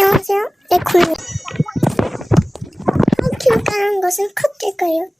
안녕하세요. 네콜입니다. 하우키를 까는 것은 컷일까요?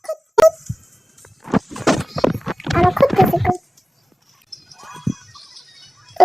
컷, 컷. 아마 컷 됐을 거.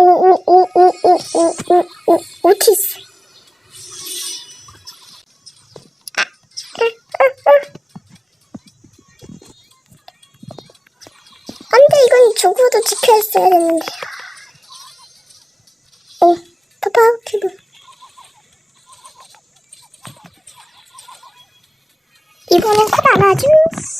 오, 오, 오, 오, 오, 오, 오, 오, 오티스. 아, 아, 아, 아. 안 돼, 이건 죽어도 지켜했어야 되는데. 오, 이번엔 컷안 하죠?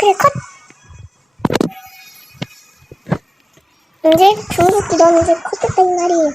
그래, 컷. 이제 중국도 넌 이제 컷했단 말이에요.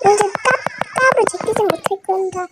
이제 깝, 깝을 제끼지 못할 거란다.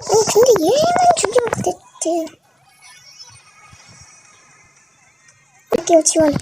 어, 근데 얘만 죽이면 됐지. 할게요, 지원.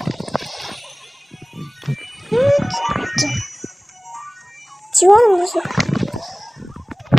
지원은 무슨.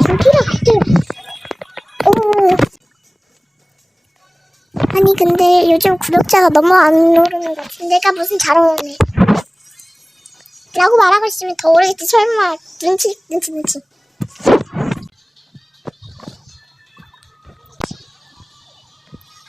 그때. 오. 아니, 근데 요즘 구독자가 너무 안 오르는 것 같아. 내가 무슨 잘 오르네. 라고 말하고 있으면 더 오르겠지. 설마. 눈치, 눈치, 눈치.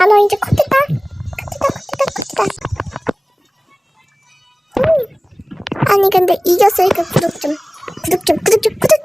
아, 너 이제 컷했다? 컷했다, 컷했다, 컷했다. 음. 아니, 근데 이겼으니까 구독 좀. 구독 좀, 구독 좀, 구독!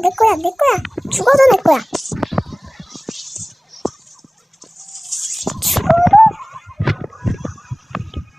그내 거야, 내 거야. 죽어도 내 거야. 죽어도?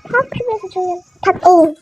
하필에서 중요한. 다, 오.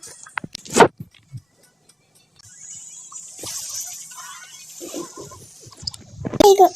이거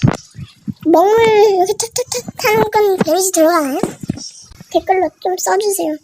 먹물 이렇게 탁탁탁 하는 건 데미지 들어가나요? 댓글로 좀 써주세요.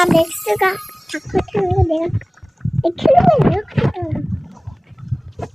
아 맥스가 다크 타는 거 내가 내 킬로그램 내가 크겠다.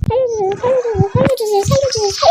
살려주세요, 살려주세요, 살려주세요, 살려주세요, 살려주세요.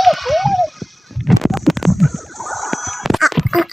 아, 아, 아.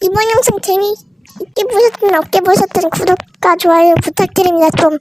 이번 영상 재미있게 보셨든 없게 보셨든 구독과 좋아요 부탁드립니다. 좀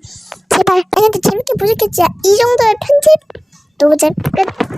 제발 아니 근데 재밌게 보셨겠지? 이 정도의 편집 노잼 끝.